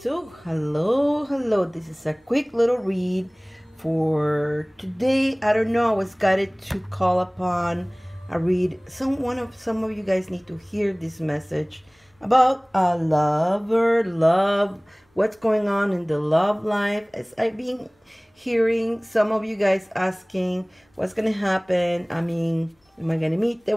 So, hello, hello. This is a quick little read for today. I don't know. I was guided to call upon a read. Some one of some of you guys need to hear this message about a lover, love, what's going on in the love life. As I've been hearing some of you guys asking what's gonna happen. I mean, am I gonna meet the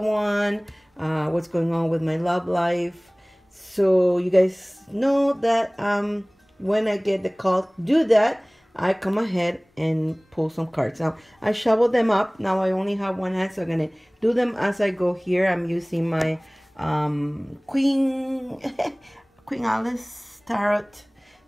one? Uh, what's going on with my love life? So you guys know that um when i get the call do that i come ahead and pull some cards now i shovel them up. Now i only have one hand so i'm gonna do them as i go here. I'm using my um queen queen alice tarot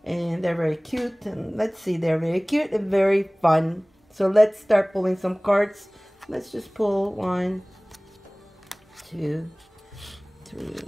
and they're very cute and let's see they're very cute and very fun. So let's start pulling some cards. Let's just pull one two three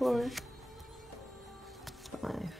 four, five,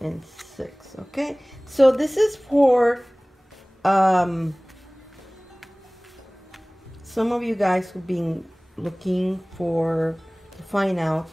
and six. Okay, so this is for um, some of you guys who've been looking for to find out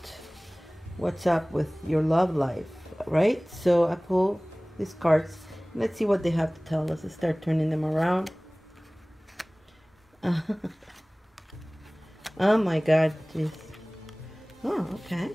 what's up with your love life, right? So I pull these cards. Let's see what they have to tell us. Let's start turning them around. oh my God, jeez. Oh, okay.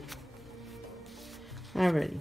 Alrighty.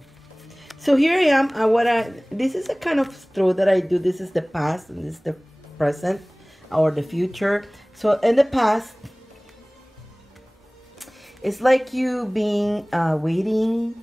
So here I am. Uh, what I this is a kind of throw that I do. This is the past and this is the present or the future. So in the past, it's like you being uh, waiting,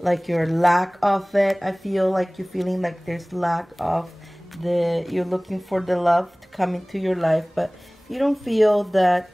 like your lack of it. I feel like you're feeling like there's lack of the you're looking for the love to come into your life, but you don't feel that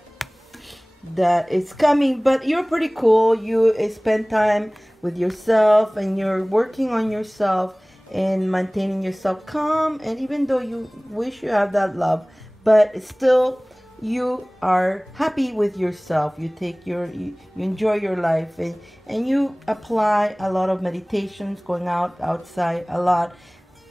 that it's coming but you're pretty cool. You spend time with yourself and you're working on yourself and maintaining yourself calm. And even though you wish you have that love but still you are happy with yourself. You take your you, you enjoy your life and, and you apply a lot of meditations going out outside a lot.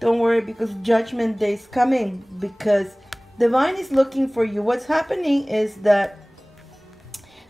Don't worry because judgment day is coming because divine is looking for you. What's happening is that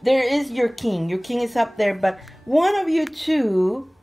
there is your king. Your king is up there, but one of you two,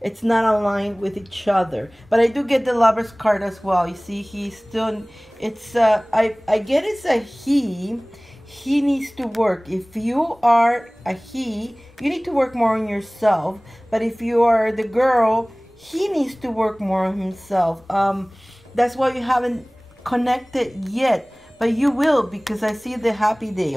it's not aligned with each other. But I do get the lover's card as well. You see, he's still, it's, uh, I, I get it's a he. He needs to work. If you are a he, you need to work more on yourself. But if you are the girl, he needs to work more on himself. Um, that's why you haven't connected yet but you will because I see the happy day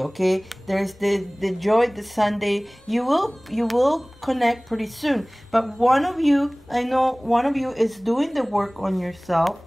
okay? There's the the joy the Sunday. You will you will connect pretty soon. But one of you I know one of you is doing the work on yourself.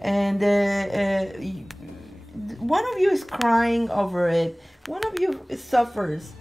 And uh, uh, one of you is crying over it. One of you suffers.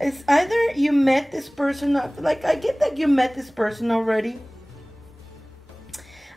It's either you met this person like I get that you met this person already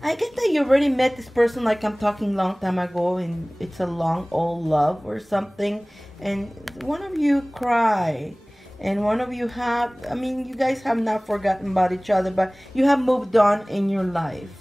I get that you already met this person like I'm talking long time ago and it's a long old love or something and one of you cry and one of you have I mean you guys have not forgotten about each other but you have moved on in your life.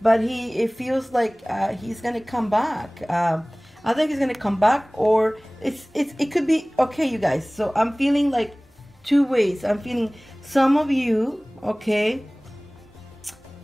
But he it feels like uh, he's gonna come back. Uh, I think he's gonna come back or it's it's it could be okay you guys. So I'm feeling like two ways. I'm feeling some of you okay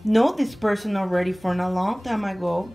know this person already from a long time ago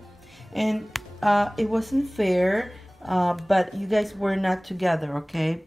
and uh, it wasn't fair uh, but you guys were not together okay?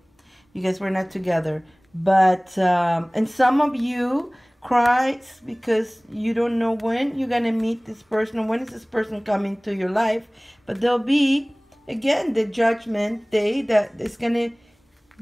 You guys were not together. But um, and some of you cries because you don't know when you're gonna meet this person when is this person coming to your life. But there'll be again the judgment day that is gonna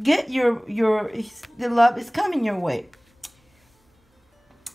get your your the love is coming your way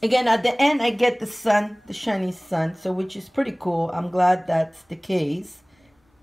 again at the end I get the sun the shiny sun so which is pretty cool. I'm glad that's the case.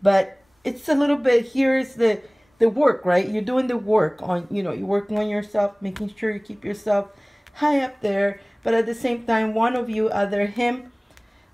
But it's a little bit here's the the work right? You're doing the work on you know you're working on yourself making sure you keep yourself high up there. But at the same time one of you either him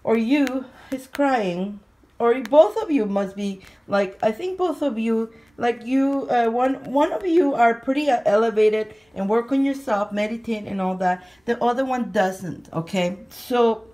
or you is crying or both of you must be like I think both of you like you uh, one one of you are pretty uh, elevated and work on yourself meditate and all that the other one doesn't okay so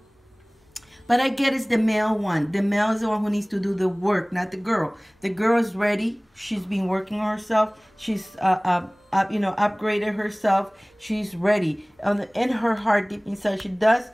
But I get it's the male one. The male is the one who needs to do the work, not the girl. The girl is ready. She's been working on herself. She's uh, uh, up, you know, upgraded herself. She's ready. In her heart, deep inside, she does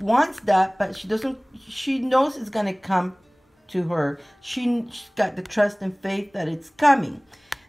wants that, but she doesn't. She knows it's gonna come to her. She, she's got the trust and faith that it's coming.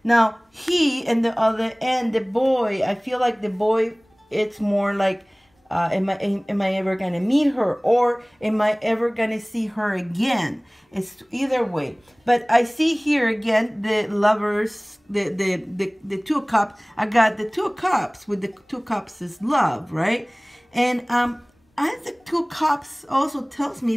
Now he and the other end, the boy. I feel like the boy. It's more like. Uh, am I am I ever gonna meet her or am I ever gonna see her again? It's either way. But I see here again the lovers, the the the, the two cups. I got the two cups with the two cups is love, right? And um, I the two cups also tells me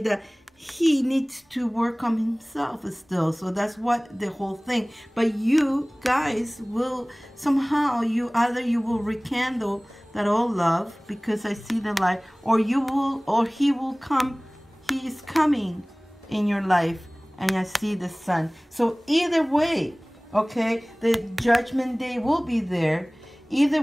that he needs to work on himself still. So that's what the whole thing. But you guys will somehow you either you will rekindle that old love because i see the light or you will or he will come he is coming in your life and i see the sun. So either way okay the judgment day will be there. Either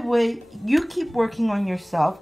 way you keep working on yourself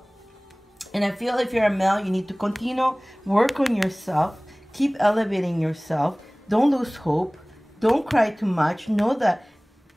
and I feel if you're a male, you need to continue work on yourself, keep elevating yourself. Don't lose hope. Don't cry too much. Know that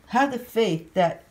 have the faith that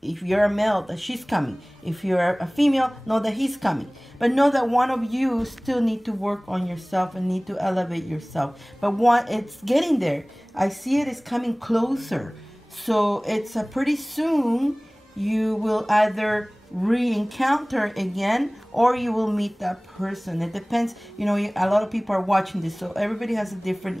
if you're a male, that she's coming. If you're a female, know that he's coming. But know that one of you still need to work on yourself and need to elevate yourself. But one, it's getting there. I see it is coming closer. So it's a pretty soon you will either re-encounter again or you will meet that person. It depends you know a lot of people are watching this so everybody has a different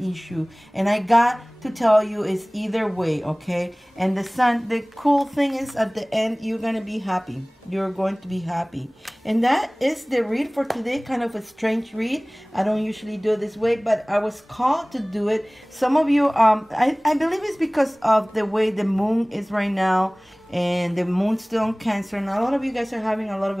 issue. And i got to tell you it's either way okay? And the sun the cool thing is at the end you're going to be happy. You're going to be happy. And that is the read for today kind of a strange read. I don't usually do it this way but i was called to do it. Some of you um i, I believe it's because of the way the moon is right now and the moonstone cancer and a lot of you guys are having a lot of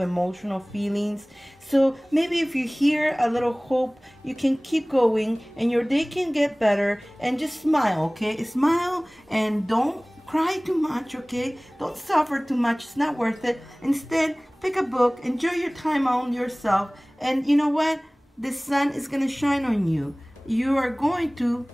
emotional feelings. So maybe if you hear a little hope you can keep going and your day can get better and just smile okay? Smile and don't cry too much okay? Don't suffer too much it's not worth it. Instead pick a book enjoy your time on yourself and you know what? The sun is going to shine on you. You are going to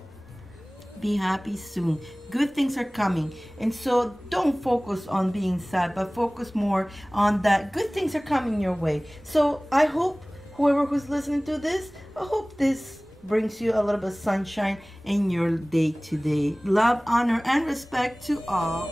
be happy soon. Good things are coming. And so don't focus on being sad, but focus more on that good things are coming your way. So I hope whoever who's listening to this, I hope this brings you a little bit of sunshine in your day today. Love, honor, and respect to all.